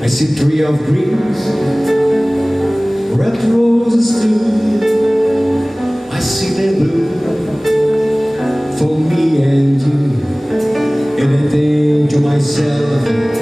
I see tree of greens, red roses too. I see them blue for me and you. And I think to myself,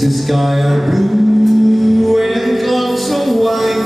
See sky are blue and clouds are white.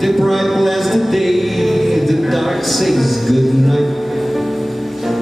The bright bless the day, the dark says good night.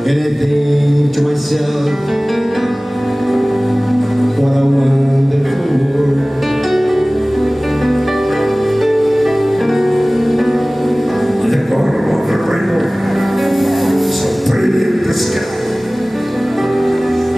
And I think to myself,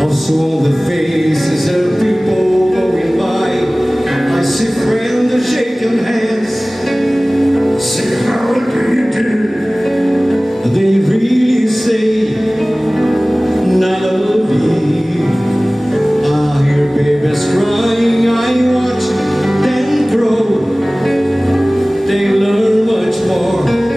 Also on the faces of people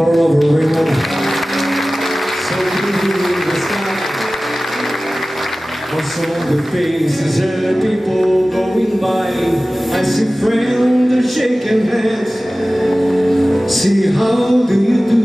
The of a rainbow. So beautiful in the sky. Also the faces of people going by. I see friends shaking hands. See how do you do?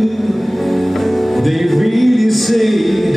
They really say,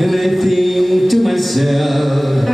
And I think to myself,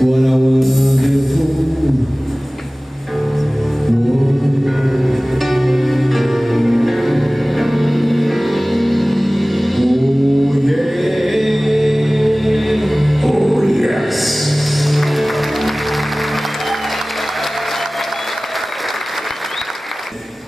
what a wonderful Oh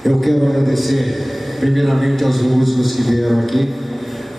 Eu quero agradecer primeiramente aos músicos que vieram aqui,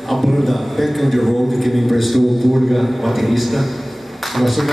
a banda Back on the Road que me emprestou o Purga, baterista. Nós somos